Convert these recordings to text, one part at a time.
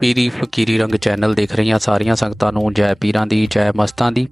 ਪੀਰੀ ਫਕੀਰੀ ਰੰਗ ਚੈਨਲ ਦੇਖ ਰਹੀਆਂ ਸਾਰੀਆਂ ਸੰਗਤਾਂ ਨੂੰ ਜੈ ਪੀਰਾਂ ਦੀ, ਜੈ ਮਸਤਾਂ ਦੀ।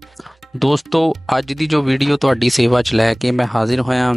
ਦੋਸਤੋ, ਅੱਜ ਦੀ ਜੋ ਵੀਡੀਓ ਤੁਹਾਡੀ ਸੇਵਾ 'ਚ ਲੈ ਕੇ ਮੈਂ ਹਾਜ਼ਰ ਹੋਇਆ,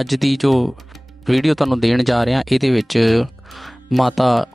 ਅੱਜ ਦੀ ਜੋ ਵੀਡੀਓ ਤੁਹਾਨੂੰ ਦੇਣ ਜਾ ਰਿਹਾ, ਇਹਦੇ ਵਿੱਚ ਮਾਤਾ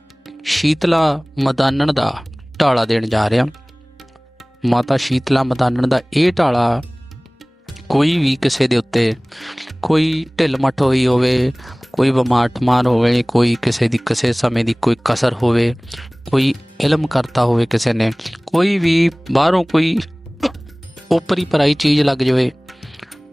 ਸ਼ੀਤਲਾ ਮਦਾਨਣ ਦਾ ਢਾਲਾ ਦੇਣ ਜਾ ਰਿਹਾ। ਮਾਤਾ ਸ਼ੀਤਲਾ ਮਦਾਨਣ ਦਾ ਇਹ ਢਾਲਾ ਕੋਈ ਵੀ ਕਿਸੇ ਦੇ ਉੱਤੇ ਕੋਈ ਢਿੱਲ ਮੱਠ ਹੋਈ ਹੋਵੇ, ਕੋਈ ਬਿਮਾਰ ਠਮਾਰ ਹੋਵੇ, ਕੋਈ ਕਿਸੇ ਦੀ ਕਿਸੇ ਸਮੇਂ ਦੀ ਕੋਈ ਕਸਰ ਹੋਵੇ, ਕੋਈ ਇਲਮ ਕਰਤਾ ਹੋਵੇ ਕਿਸੇ ਨੇ, ਕੋਈ ਵੀ ਬਾਹਰੋਂ ਕੋਈ ਉਪਰੀ ਪਰਾਈ ਚੀਜ਼ ਲੱਗ ਜਾਵੇ,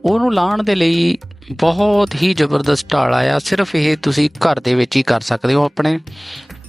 ਉਹਨੂੰ ਲਾਣ ਦੇ ਲਈ ਬਹੁਤ ਹੀ ਜ਼ਬਰਦਸਤ ਢਾਲ ਆ ਸਿਰਫ ਇਹ ਤੁਸੀਂ ਘਰ ਦੇ ਵਿੱਚ ਹੀ ਕਰ ਸਕਦੇ ਹੋ ਆਪਣੇ।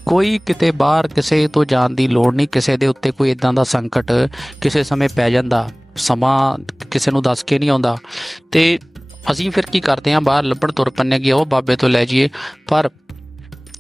ਕੋਈ ਕਿਤੇ ਬਾਹਰ ਕਿਸੇ ਤੋਂ ਜਾਣ ਦੀ ਲੋੜ ਨਹੀਂ, ਕਿਸੇ ਦੇ ਉੱਤੇ ਕੋਈ ਇਦਾਂ ਦਾ ਸੰਕਟ ਕਿਸੇ ਸਮੇਂ ਪੈ ਜਾਂਦਾ। ਸਮਾਂ ਕਿਸੇ ਨੂੰ ਦੱਸ ਕੇ ਨਹੀਂ ਆਉਂਦਾ। ਤੇ ਅਸੀਂ ਫਿਰ ਕੀ ਕਰਦੇ ਹਾਂ? ਬਾਹਰ ਲੱਭਣ ਤੁਰ ਪੰਨੇ ਕਿ ਉਹ ਬਾਬੇ ਤੋਂ ਲੈ ਜਾਈਏ। ਪਰ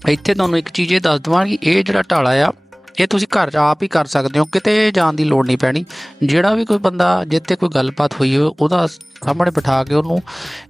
ਇੱਥੇ ਤੁਹਾਨੂੰ ਇੱਕ ਚੀਜ਼ ਇਹ ਦੱਸ ਦਵਾਂ ਕਿ ਇਹ ਜਿਹੜਾ ਢਾਲਾ ਆ, ਇਹ ਤੁਸੀਂ ਘਰ 'ਚ ਆਪ ਹੀ ਕਰ ਸਕਦੇ ਹੋ, ਕਿਤੇ ਜਾਣ ਦੀ ਲੋੜ ਨਹੀਂ ਪੈਣੀ। ਜਿਹੜਾ ਵੀ ਕੋਈ ਬੰਦਾ, ਜਿੱਥੇ ਕੋਈ ਗੱਲਬਾਤ ਹੋਈ ਹੋਵੇ, ਉਹਦਾ ਸਾਹਮਣੇ ਬਿਠਾ ਕੇ ਉਹਨੂੰ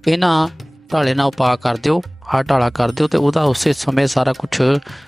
ਇਹਨਾਂ ਢਾਲੇ ਨਾਲ ਉਪਾਅ ਕਰ ਦਿਓ, ਆਹ ਢਾਲਾ ਕਰ ਦਿਓ ਤੇ ਉਹਦਾ ਉਸੇ ਸਮੇਂ ਸਾਰਾ ਕੁਝ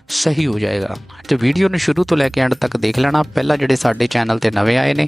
ਸਹੀ ਹੋ ਜਾਏਗਾ। ਤੇ ਵੀਡੀਓ ਨੂੰ ਸ਼ੁਰੂ ਤੋਂ ਲੈ ਕੇ ਐਂਡ ਤੱਕ ਦੇਖ ਲੈਣਾ। ਪਹਿਲਾਂ ਜਿਹੜੇ ਸਾਡੇ ਚੈਨਲ ਤੇ ਨਵੇਂ ਆਏ ਨੇ,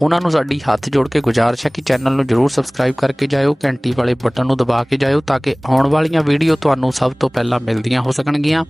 ਉਹਨਾਂ ਨੂੰ ਸਾਡੀ ਹੱਥ ਜੋੜ ਕੇ ਗੁਜ਼ਾਰਿਸ਼ ਹੈ ਕਿ ਚੈਨਲ ਨੂੰ ਜਰੂਰ ਸਬਸਕ੍ਰਾਈਬ ਕਰਕੇ ਜਾਇਓ, ਘੰਟੀ ਵਾਲੇ ਬਟਨ ਨੂੰ ਦਬਾ ਕੇ ਜਾਇਓ ਤਾਂ ਕਿ ਆਉਣ ਵਾਲੀਆਂ ਵੀਡੀਓ ਤੁਹਾਨੂੰ ਸਭ ਤੋਂ ਪਹਿਲਾਂ ਮਿਲਦੀਆਂ ਹੋ ਸਕਣਗੀਆਂ।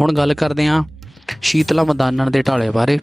ਹੁਣ ਗੱਲ ਕਰਦੇ ਹਾਂ ਸ਼ੀਤਲਾ ਮਦਾਨਣ ਦੇ ਢਾਲੇ ਬਾਰੇ,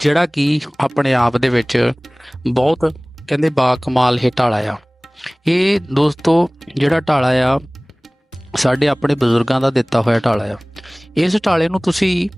ਜਿਹੜਾ ਕਿ ਆਪਣੇ ਆਪ ਦੇ ਵਿੱਚ ਬਹੁਤ ਕਹਿੰਦੇ ਬਾ ਕਮਾਲ ਇਹ ਢਾਲਾ ਆ। ਇਹ ਦੋਸਤੋ, ਜਿਹੜਾ ਢਾਲਾ ਆ, ਸਾਡੇ ਆਪਣੇ ਬਜ਼ੁਰਗਾਂ ਦਾ ਦਿੱਤਾ ਹੋਇਆ ਢਾਲਾ ਆ। ਇਸ ਢਾਲੇ ਨੂੰ ਤੁਸੀਂ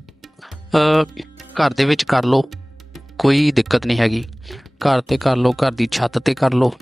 ਘਰ ਦੇ ਵਿੱਚ ਕਰ ਲਓ, ਕੋਈ ਦਿੱਕਤ ਨਹੀਂ ਹੈਗੀ। ਘਰ ਤੇ ਕਰ ਲਓ, ਘਰ ਦੀ ਛੱਤ ਤੇ ਕਰ ਲਓ,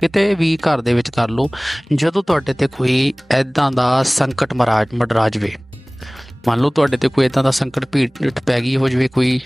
ਕਿਤੇ ਵੀ ਘਰ ਦੇ ਵਿੱਚ ਕਰ ਲਓ। ਜਦੋਂ ਤੁਹਾਡੇ ਤੇ ਕੋਈ ਐਦਾਂ ਦਾ ਸੰਕਟ ਮਰਾਜ ਮਡਰਾ ਜਾਵੇ, ਮੰਨ ਲਓ ਤੁਹਾਡੇ ਤੇ ਕੋਈ ਇਦਾਂ ਦਾ ਸੰਕਟ ਭੀੜ ਪੈ ਗਈ ਹੋ ਜਾਵੇ, ਕੋਈ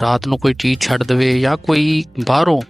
ਰਾਤ ਨੂੰ ਕੋਈ ਚੀਜ਼ ਛੱਡ ਦੇਵੇ ਜਾਂ ਕੋਈ ਬਾਹਰੋਂ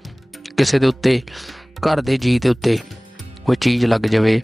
ਕਿਸੇ ਦੇ ਉੱਤੇ ਘਰ ਦੇ ਜੀ ਦੇ ਉੱਤੇ ਕੋਈ ਚੀਜ਼ ਲੱਗ ਜਾਵੇ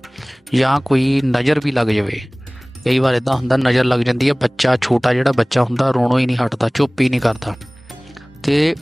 ਜਾਂ ਕੋਈ ਨਜ਼ਰ ਵੀ ਲੱਗ ਜਾਵੇ। ਕਈ ਵਾਰ ਇਦਾਂ ਹੁੰਦਾ, ਨਜ਼ਰ ਲੱਗ ਜਾਂਦੀ ਹੈ, ਬੱਚਾ ਛੋਟਾ ਜਿਹੜਾ ਬੱਚਾ ਹੁੰਦਾ, ਰੋਣੋਂ ਹੀ ਨਹੀਂ ਹਟਦਾ, ਚੁੱਪ ਹੀ ਨਹੀਂ ਕਰਦਾ। ਤੇ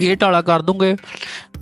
ਇਹ ਢਾਲਾ ਕਰ ਦੂੰਗੇ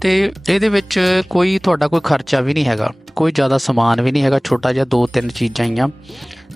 ਤੇ ਇਹਦੇ ਵਿੱਚ ਕੋਈ ਤੁਹਾਡਾ ਕੋਈ ਖਰਚਾ ਵੀ ਨਹੀਂ ਹੈਗਾ, ਕੋਈ ਜ਼ਿਆਦਾ ਸਮਾਨ ਵੀ ਨਹੀਂ ਹੈਗਾ, ਛੋਟਾ ਜਿਹਾ ਦੋ ਤਿੰਨ ਚੀਜ਼ਾਂ ਹੀ ਆ,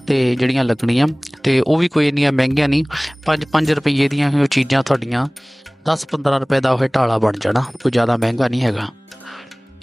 ਤੇ ਜਿਹੜੀਆਂ ਲੱਗਣੀਆਂ, ਤੇ ਉਹ ਵੀ ਕੋਈ ਇੰਨੀਆਂ ਮਹਿੰਗੀਆਂ ਨਹੀਂ 5-5 ਰੁਪਏ ਦੀਆਂ ਉਹ ਚੀਜ਼ਾਂ ਤੁਹਾਡੀਆਂ 10-15 ਰੁਪਏ ਦਾ ਉਹ ਟਾਲਾ ਬਣ ਜਾਣਾ, ਕੋਈ ਜ਼ਿਆਦਾ ਮਹਿੰਗਾ ਨਹੀਂ ਹੈਗਾ।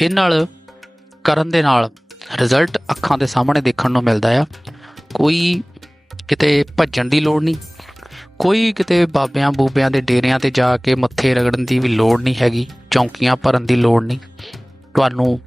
ਇਹ ਨਾਲ ਕਰਨ ਦੇ ਨਾਲ ਰਿਜ਼ਲਟ ਅੱਖਾਂ ਦੇ ਸਾਹਮਣੇ ਦੇਖਣ ਨੂੰ ਮਿਲਦਾ ਆ। ਕੋਈ ਕਿਤੇ ਭੱਜਣ ਦੀ ਲੋੜ ਨਹੀਂ। ਕੋਈ ਕਿਤੇ ਬਾਬਿਆਂ ਬੂਬਿਆਂ ਦੇ ਡੇਰਿਆਂ ਤੇ ਜਾ ਕੇ ਮੱਥੇ ਰਗੜਨ ਦੀ ਵੀ ਲੋੜ ਨਹੀਂ ਹੈਗੀ, ਚੌਂਕੀਆਂ ਭਰਨ ਦੀ ਲੋੜ ਨਹੀਂ। ਤੁਹਾਨੂੰ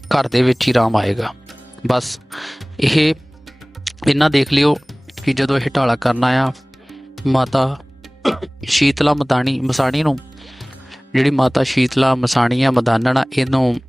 ਘਰ ਦੇ ਵਿੱਚ ਹੀ ਆਰਾਮ ਆਏਗਾ। ਬਸ ਇਹ ਇਹਨਾਂ ਦੇਖ ਲਿਓ ਕਿ ਜਦੋਂ ਇਹ ਢਾਲਾ ਕਰਨਾ ਆ, ਮਾਤਾ ਸ਼ੀਤਲਾ ਮਤਾਣੀ ਮਸਾਣੀ ਨੂੰ ਜਿਹੜੀ ਮਾਤਾ ਸ਼ੀਤਲਾ ਮਸਾਣੀ ਆ ਮਦਾਨਣ ਆ, ਇਹਨੂੰ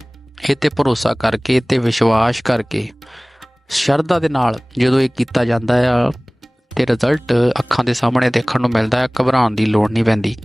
ਇਹ ਤੇ ਭਰੋਸਾ ਕਰਕੇ ਤੇ ਵਿਸ਼ਵਾਸ ਕਰਕੇ, ਸ਼ਰਧਾ ਦੇ ਨਾਲ ਜਦੋਂ ਇਹ ਕੀਤਾ ਜਾਂਦਾ ਆ ਤੇ ਰਿਜ਼ਲਟ ਅੱਖਾਂ ਦੇ ਸਾਹਮਣੇ ਦੇਖਣ ਨੂੰ ਮਿਲਦਾ ਹੈ ਘਬਰਾਉਣ ਦੀ ਲੋੜ ਨਹੀਂ ਪੈਂਦੀ।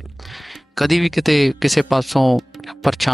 ਕਦੀ ਵੀ ਕਿਤੇ ਕਿਸੇ ਪਾਸੋਂ ਪਰਛਾ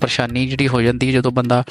ਪਰੇਸ਼ਾਨੀ ਜਿਹੜੀ ਹੋ ਜਾਂਦੀ ਹੈ, ਜਦੋਂ ਬੰਦਾ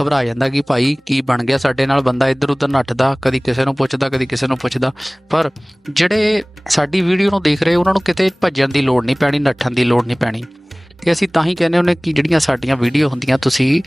ਘਬਰਾ ਜਾਂਦਾ ਕਿ ਭਾਈ ਕੀ ਬਣ ਗਿਆ ਸਾਡੇ ਨਾਲ, ਬੰਦਾ ਇੱਧਰ ਉੱਧਰ ਨੱਠਦਾ, ਕਦੀ ਕਿਸੇ ਨੂੰ ਪੁੱਛਦਾ, ਕਦੀ ਕਿਸੇ ਨੂੰ ਪੁੱਛਦਾ, ਪਰ ਜਿਹੜੇ ਸਾਡੀ ਵੀਡੀਓ ਨੂੰ ਦੇਖ ਰਹੇ, ਉਹਨਾਂ ਨੂੰ ਕਿਤੇ ਭੱਜਣ ਦੀ ਲੋੜ ਨਹੀਂ ਪੈਣੀ, ਨੱਠਣ ਦੀ ਲੋੜ ਨਹੀਂ ਪੈਣੀ। ਤੇ ਅਸੀਂ ਤਾਂ ਹੀ ਕਹਿੰਦੇ ਹੁੰਨੇ ਕਿ ਜਿਹੜੀਆਂ ਸਾਡੀਆਂ ਵੀਡੀਓ ਹੁੰਦੀਆਂ ਤੁਸੀਂ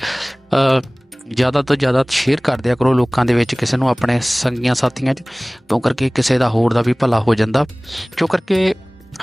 ਜ਼ਿਆਦਾ ਤੋਂ ਜ਼ਿਆਦਾ ਸ਼ੇਅਰ ਕਰ ਦਿਆ ਕਰੋ ਲੋਕਾਂ ਦੇ ਵਿੱਚ, ਕਿਸੇ ਨੂੰ ਆਪਣੇ ਸੰਗੀਆਂ ਸਾਥੀਆਂ 'ਚ ਕਿਉਂ ਕਰਕੇ ਕਿਸੇ ਦਾ ਹੋਰ ਦਾ ਵੀ ਭਲਾ ਹੋ ਜਾਂਦਾ। ਕਿਉਂ ਕਰਕੇ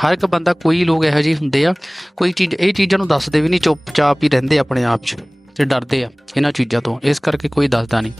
ਹਰ ਇੱਕ ਬੰਦਾ, ਕੋਈ ਲੋਕ ਇਹੋ ਜਿਹੇ ਹੁੰਦੇ ਆ, ਕੋਈ ਚੀਜ਼, ਇਹ ਚੀਜ਼ਾਂ ਨੂੰ ਦੱਸਦੇ ਵੀ ਨਹੀਂ, ਚੁੱਪਚਾਪ ਹੀ ਰਹਿੰਦੇ ਆਪਣੇ ਆਪ 'ਚ ਤੇ ਡਰਦੇ ਆ ਇਹਨਾਂ ਚੀਜ਼ਾਂ ਤੋਂ, ਇਸ ਕਰਕੇ ਕੋਈ ਦੱਸਦਾ ਨਹੀਂ।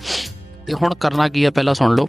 ਤੇ ਹੁਣ ਕਰਨਾ ਕੀ ਆ, ਪਹਿਲਾਂ ਸੁਣ ਲਓ।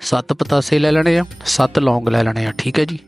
ਸੱਤ ਪਤਾਸੇ ਲੈ ਲੈਣੇ ਆ, ਸੱਤ ਲੌਂਗ ਲੈ ਲੈਣੇ ਆ, ਠੀਕ ਹੈ ਜੀ?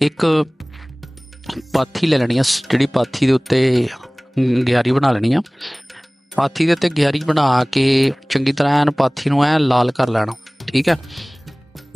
ਇੱਕ ਪਾਥੀ ਲੈ ਲੈਣੀ ਆ, ਸ- ਜਿਹੜੀ ਪਾਥੀ ਦੇ ਉੱਤੇ ਗਿਆਰੀ ਬਣਾ ਲੈਣੀ ਆ। ਪਾਥੀ ਦੇ ਉੱਤੇ ਗਿਆਰੀ ਬਣਾ ਕੇ ਚੰਗੀ ਤਰ੍ਹਾਂ ਐਨ ਪਾਥੀ ਨੂੰ ਐ ਲਾਲ ਕਰ ਲੈਣਾ, ਠੀਕ ਹੈ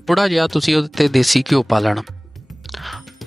ਥੋੜਾ ਜਿਹਾ ਤੁਸੀਂ ਉਹਦੇ ਤੇ ਦੇਸੀ ਘਿਓ ਪਾ ਲੈਣਾ।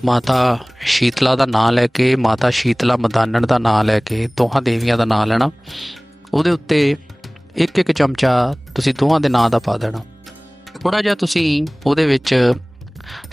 ਮਾਤਾ ਸ਼ੀਤਲਾ ਦਾ ਨਾਮ ਲੈ ਕੇ, ਮਾਤਾ ਸ਼ੀਤਲਾ ਮਦਾਨਣ ਦਾ ਨਾਮ ਲੈ ਕੇ, ਦੋਹਾਂ ਦੇਵੀਆਂ ਦਾ ਨਾਮ ਲੈਣਾ। ਉਹਦੇ ਉੱਤੇ ਇੱਕ ਇੱਕ ਚਮਚਾ ਤੁਸੀਂ ਦੋਹਾਂ ਦੇ ਨਾਂ ਦਾ ਪਾ ਦੇਣਾ। ਥੋੜਾ ਜਿਹਾ ਤੁਸੀਂ ਉਹਦੇ ਵਿੱਚ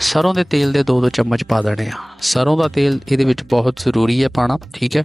ਸਰੋਂ ਦੇ ਤੇਲ ਦੇ ਦੋ ਦੋ ਚਮਚ ਪਾ ਦੇਣੇ ਆ। ਸਰੋਂ ਦਾ ਤੇਲ ਇਹਦੇ ਵਿੱਚ ਬਹੁਤ ਜ਼ਰੂਰੀ ਹੈ ਪਾਣਾ ਠੀਕ ਹੈ?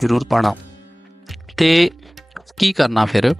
ਜ਼ਰੂਰ ਪਾਣਾ ਤੇ ਕੀ ਕਰਨਾ ਫਿਰ?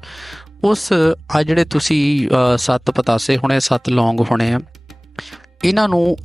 ਉਸ, ਆ ਜਿਹੜੇ ਤੁਸੀਂ ਸੱਤ ਪਤਾਸੇ ਹੋਣੇ, ਸੱਤ ਲੌਂਗ ਹੋਣੇ ਆ, ਇਹਨਾਂ ਨੂੰ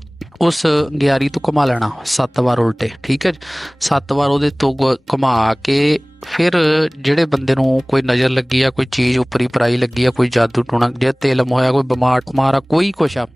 ਉਸ ਗਿਆਰੀ ਤੋਂ ਘੁਮਾ ਲੈਣਾ, ਸੱਤ ਵਾਰ ਉਲਟੇ, ਠੀਕ ਹੈ? ਸੱਤ ਵਾਰ ਉਹਦੇ ਤੋਂ ਗ- ਘੁਮਾ ਕੇ ਫਿਰ ਜਿਹੜੇ ਬੰਦੇ ਨੂੰ ਕੋਈ ਨਜ਼ਰ ਲੱਗੀ ਆ, ਕੋਈ ਚੀਜ਼ ਉੱਪਰੀ ਪਰਾਈ ਲੱਗੀ ਆ, ਕੋਈ ਜਾਦੂ ਟੂਣਾ, ਜੇ ਤੇਲ ਹੋਇਆ ਕੋਈ ਬਿਮਾਰ ਮਾਰਾ ਕੋਈ ਕੁਛ ਆ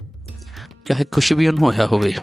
ਚਾਹੇ ਕੁਛ ਵੀ ਉਹਨੂੰ ਹੋਇਆ ਹੋਵੇ।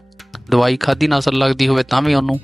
ਦਵਾਈ ਖਾਦੀ ਨਾ ਅਸਰ ਲੱਗਦੀ ਹੋਵੇ ਤਾਂ ਵੀ ਉਹਨੂੰ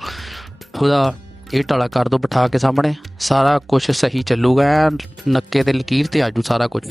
ਉਹਦਾ ਇਹ ਟਾਲਾ ਕਰ ਦੋ ਬਿਠਾ ਕੇ ਸਾਹਮਣੇ ਸਾਰਾ ਕੁਝ ਸਹੀ ਚੱਲੂਗਾ ਨੱਕੇ ਤੇ ਲਕੀਰ ਤੇ ਆਜੂ ਸਾਰਾ ਕੁਝ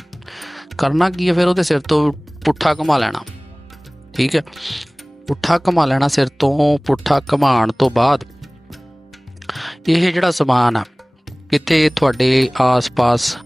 ਕਰਨਾ ਕੀ ਹੈ ਫਿਰ ਉਹਦੇ ਸਿਰ ਤੋਂ ਪੁੱਠਾ ਘੁਮਾ ਲੈਣਾ। ਠੀਕ ਹੈ। ਪੁੱਠਾ ਘੁਮਾ ਲੈਣਾ ਸਿਰ ਤੋਂ, ਪੁੱਠਾ ਘਮਾਉਣ ਤੋਂ ਬਾਅਦ ਇਹ ਜਿਹੜਾ ਸਮਾਨ ਆ ਕਿਤੇ ਤੁਹਾਡੇ ਆਸ-ਪਾਸ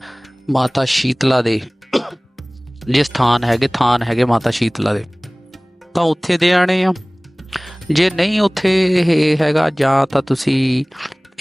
ਮਾਤਾ ਸ਼ੀਤਲਾ ਦੇ, ਜੇ ਸਥਾਨ ਹੈਗੇ, ਥਾਨ ਹੈਗੇ ਮਾਤਾ ਸ਼ੀਤਲਾ ਦੇ। ਤਾਂ ਉੱਥੇ ਦੇ ਆਣੇ ਆ। ਜੇ ਨਹੀਂ ਉੱਥੇ ਇਹ ਹੈਗਾ, ਜਾਂ ਤਾਂ ਤੁਸੀਂ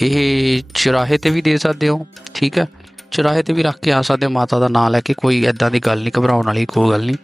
ਇਹ ਚੁਰਾਹੇ ਤੇ ਵੀ ਦੇ ਸਕਦੇ ਹੋ, ਠੀਕ ਹੈ? ਚੁਰਾਹੇ ਤੇ ਵੀ ਰੱਖ ਕੇ ਆ ਸਕਦੇ ਹੋ, ਮਾਤਾ ਦਾ ਨਾਮ ਲੈ ਕੇ, ਕੋਈ ਐਦਾਂ ਦੀ ਗੱਲ ਨਹੀਂ, ਘਬਰਾਉਣ ਵਾਲੀ ਕੋਈ ਗੱਲ ਨਹੀਂ।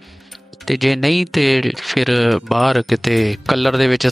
ਤੇ ਜੇ ਨਹੀਂ ਤੇ ਫਿਰ ਬਾਹਰ ਕਿਤੇ ਕਲਰ ਦੇ ਵਿੱਚ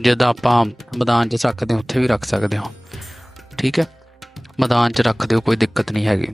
ਜਿੱਦਾਂ ਆਪਾਂ ਮੈਦਾਨ 'ਚ ਰੱਖਦੇ ਹਾਂ, ਉੱਥੇ ਵੀ ਰੱਖ ਸਕਦੇ ਹੋ। ਠੀਕ ਹੈ? ਮੈਦਾਨ 'ਚ ਰੱਖ ਦਿਓ, ਕੋਈ ਦਿੱਕਤ ਨਹੀਂ ਹੈਗੀ।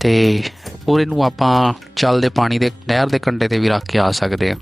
ਤੇ ਹੋਰ ਇਹਨੂੰ ਆਪਾਂ ਚੱਲਦੇ ਪਾਣੀ ਦੇ ਨਹਿਰ ਦੇ ਕੰਢੇ ਤੇ ਵੀ ਰੱਖ ਕੇ ਆ ਸਕਦੇ ਹਾਂ।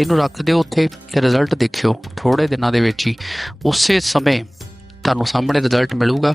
ਇਹਨੂੰ ਰੱਖ ਦਿਓ, ਉੱਥੇ ਤੇ ਰਿਜ਼ਲਟ ਦੇਖਿਓ ਥੋੜੇ ਦਿਨਾਂ ਦੇ ਵਿੱਚ ਹੀ। ਉਸੇ ਸਮੇਂ ਤੁਹਾਨੂੰ ਸਾਹਮਣੇ ਰਿਜ਼ਲਟ ਮਿਲੂਗਾ।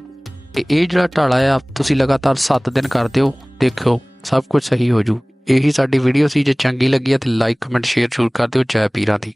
ਤੇ ਇਹ ਜਿਹੜਾ ਢਾਲਾ ਆ, ਤੁਸੀਂ ਲਗਾਤਾਰ 7 ਦਿਨ ਕਰ ਦਿਓ, ਦੇਖਿਓ, ਸਭ ਕੁਝ ਸਹੀ ਹੋ ਜੂ। ਇਹੀ ਸਾਡੀ ਵੀਡੀਓ ਸੀ, ਜੇ ਚੰਗੀ ਲੱਗੀ ਹੈ ਤੇ ਲਾਈਕ ਕਮੈਂਟ ਸ਼ੇਅਰ ਜ਼ਰੂਰ ਕਰ ਦਿਓ। ਜੈ ਪੀਰਾਂ ਦੀ।